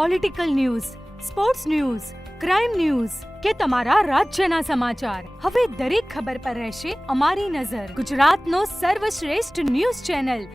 Political news sports news crime news કે તમારા રાજ્યના સમાચાર. હવે દરેક ખબર પર રહેશે અમારી નજર. ગુજરાતનો સર્વશ્રેષ્ઠ ન્યૂઝ ચેનલ.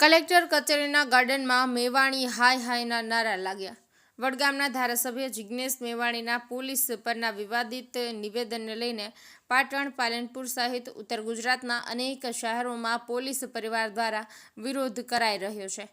કલેક્ટર કચેરીના ગાર્ડનમાં મેવાણી હાય હાયના નારા લાગ્યા. વડગામના ધારાસભ્ય જિજ્ઞેશ મેવાણીના પોલીસ પરના વિવાદિત નિવેદનને લઈને પાટણ, પાલનપુર સહિત ઉત્તર ગુજરાતના અનેક શહેરોમાં પોલીસ પરિવાર દ્વારા વિરોધ કરાઈ રહ્યો છે.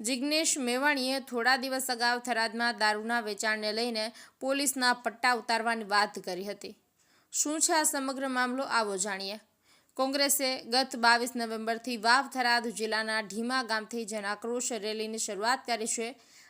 જિજ્ઞેશ મેવાણીએ થોડા દિવસ અગાઉ થરાદમાં દારૂના વેચાણને લઈને પોલીસના પટ્ટા ઉતારવાની વાત કરી હતી. શું છે આ સમગ્ર મામલો આવો જાણીએ. કોંગ્રેસે ગત બાવીસ નવેમ્બરથી વાવ થરાદ જિલ્લાના ઢીમા ગામથી જનાક્રોશ રેલીની શરૂઆત કરી છે.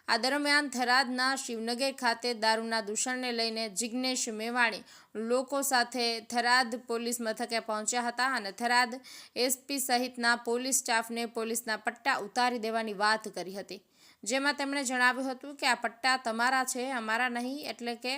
આ દરમિયાન થરાદના શિવનગર ખાતે દારૂના દૂષણને લઈને જિજ્ઞેશ મેવાણી લોકો સાથે થરાદ પોલીસ મથકે પહોંચ્યા હતા અને થરાદ એસપી સહિતના પોલીસ સ્ટાફને પોલીસના પટ્ટા ઉતારી દેવાની વાત કરી હતી. જેમાં તેમણે જણાવ્યું હતું કે આ પટ્ટા તમારા છે, અમારા નહીં, એટલે કે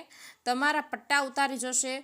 તમારા પટ્ટા ઉતારી જશે.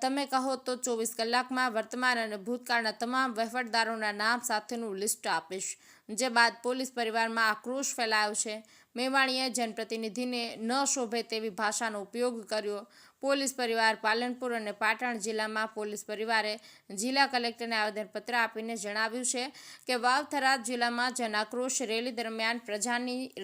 તમે કહો તો ચોવીસ કલાકમાં વર્તમાન અને ભૂતકાળના તમામ વહીવટદારોના નામ સાથેનું લિસ્ટ આપીશ. જે બાદ પોલીસ પરિવારમાં આક્રોશ ફેલાયો છે. મેવાણીએ જનપ્રતિનિધિને ન શોભે તેવી ભાષાનો ઉપયોગ કર્યો. પોલીસ પરિવાર પાલનપુર અને પાટણ જિલ્લામાં પોલીસ પરિવારે જિલ્લા કલેક્ટરને આવેદનપત્ર આપીને જણાવ્યું છે કે વાવથરા જિલ્લામાં જનાક્રોશ રેલી દરમિયાન પ્રજાની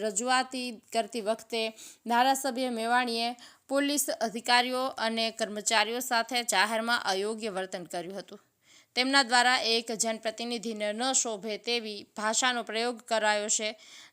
રજૂઆતી કરતી વખતે ધારાસભ્ય મેવાણીએ પોલીસ અધિકારીઓ અને કર્મચારીઓ સાથે જાહેરમાં અયોગ્ય વર્તન કર્યું હતું. તેમના દ્વારા એક જનપ્રતિનિધિને ન શોભે તેવી ભાષાનો પ્રયોગ કરાયો છે.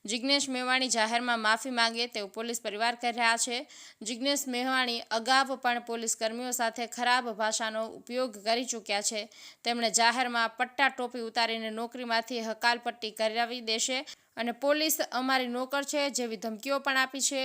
જિજ્ઞેશ મેવાણી જાહેરમાં માફી માંગે તેવું પોલીસ પરિવાર કહી રહ્યા છે. જિજ્ઞેશ મેવાણી અગાઉ પણ પોલીસ કર્મીઓ સાથે ખરાબ ભાષાનો ઉપયોગ કરી ચૂક્યા છે. તેમણે જાહેરમાં પટ્ટા ટોપી ઉતારીને નોકરીમાંથી હકાલપટ્ટી કરાવી દેશે. અને પોલીસ અમારી નોકર છે જેવી ધમકીઓ પણ આપી છે.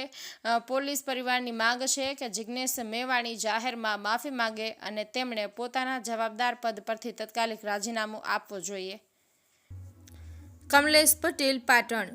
પોલીસ પરિવારની માંગ છે કે જિજ્ઞેશ મેવાણી જાહેરમાં માફી માંગે અને તેમણે પોતાના જવાબદાર પદ પરથી તત્કાલિક રાજીનામું આપવું જોઈએ. કમલેશ પટેલ પાટણ.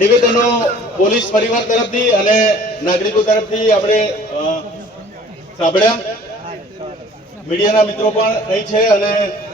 નિવેદનો પોલીસ પરિવાર તરફથી અને નાગરિકો તરફથી આપણે સાંભળ્યા. મીડિયાના મિત્રો પણ અહીં છે અને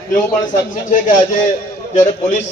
તેઓ પણ સાક્ષી છે કે આજે જ્યારે પોલીસ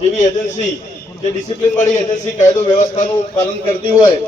જેવી એજન્સી, જે ડિસિપ્લિન વાળી એજન્સી કાયદો વ્યવસ્થાનું પાલન કરતી હોય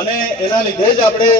અને એના લીધે જ આપણે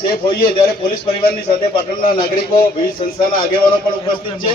સેફ હોઈએ ત્યારે પોલીસ પરિવારની સાથે પાટણના નાગરિકો, વિવિધ સંસ્થાના આગેવાનો પણ ઉપસ્થિત છે.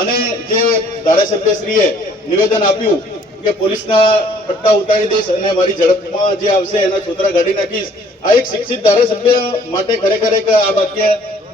અને જે ધારાસભ્યશ્રીએ નિવેદન આપ્યું કે પોલીસના પટ્ટા ઉતારી દઈશ અને મારી ઝડપમાં જે આવશે એના છોતરા કાઢી નાખીશ, આ એક શિક્ષિત ધારાસભ્ય માટે ખરેખર એક આ વાક્ય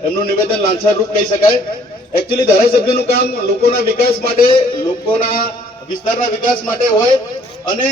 એમનું નિવેદન લાંછનરૂપ કહી શકાય. એકચ્યુઅલી ધારાસભ્યનું કામ લોકોના વિકાસ માટે, લોકોના વિસ્તારના વિકાસ માટે હોય અને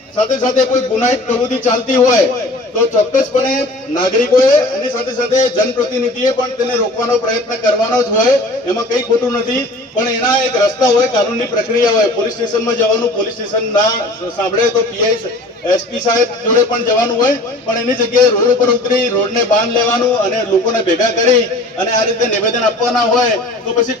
સાથે સાથે કોઈ ગુનાહિત પ્રવૃત્તિ ચાલતી હોય તો ચોક્કસપણે નાગરિકોએ અને સાથે સાથે જનપ્રતિનિધિએ પણ તેને રોકવાનો પ્રયત્ન કરવાનો જ હોય. એમાં કંઈ ખોટું નથી, પણ એના એક રસ્તા હોય કાનૂની પ્રક્રિયા હોય. પોલીસ સ્ટેશનમાં જવાનું, પોલીસ સ્ટેશન ના સાંભળે તો પીઆઈ એસપી સાહેબ જોડે પણ જવાનું હોય, પણ એની જગ્યાએ રોડ ઉપર ઉતરી રોડને બાંધ લેવાનું અને લોકોને ભેગા કરી અને આ રીતે નિવેદન આપવાના હોય, તો પછી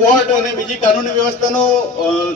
કોર્ટ અને બીજી કાનૂની વ્યવસ્થાનો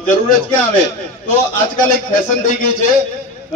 જરૂર જ ક્યાં આવે? તો આજકાલ એક ફેશન થઈ ગઈ છે,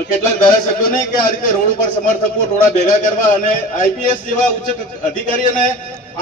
કેટલાક ધારાસભ્યોને કે આ રીતે રોડ ઉપર સમર્થકો ટોળા ભેગા કરવા અને આઈપીએસ જેવા ઉચ્ચ અધિકારીઓને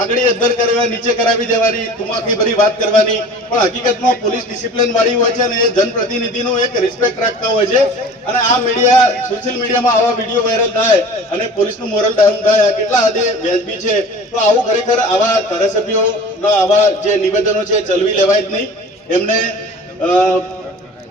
આગળી અદ્ધર કરવા નીચે કરાવી દેવાની તુમાખી ભરી વાત કરવાની. પણ હકીકતમાં પોલીસ ડિસિપ્લિન વાળી હોય છે અને એ જનપ્રતિનિધિનો એક રિસ્પેક્ટ રાખતા હોય છે. અને આ મીડિયા સોશિયલ મીડિયામાં આવા વીડિયો વાયરલ થાય અને પોલીસનું મોરલ ડાઉન થાય. કેટલા હદે વ્યાજબી છે. તો આવું ખરેખર આવા ધારાસભ્યોના આવા જે નિવેદનો છે ચલવી લેવાય જ નહીં. એમને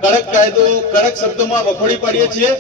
કડક કાયદો, કડક શબ્દોમાં વખોડી પાડીએ છીએ.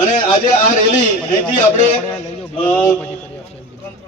અને આજે આ રેલી અહીંથી આપણે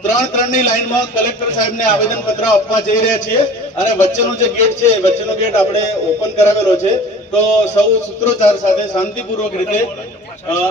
ત્રણ ત્રણની લાઈનમાં કલેક્ટર સાહેબને આવેદન પત્ર આપવા જઈ રહ્યા છીએ અને વચ્ચેનો જે ગેટ છે વચ્ચેનો ગેટ આપણે ઓપન કરાવેલો છે. તો સૌ સૂત્રોચ્ચાર સાથે શાંતિપૂર્વક રીતે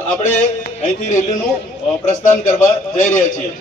આપણે અહીંથી રેલીનું પ્રસ્થાન કરવા જઈ રહ્યા છીએ.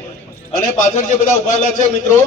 અને પાછળ જે બધા ઉભાયેલા છે મિત્રો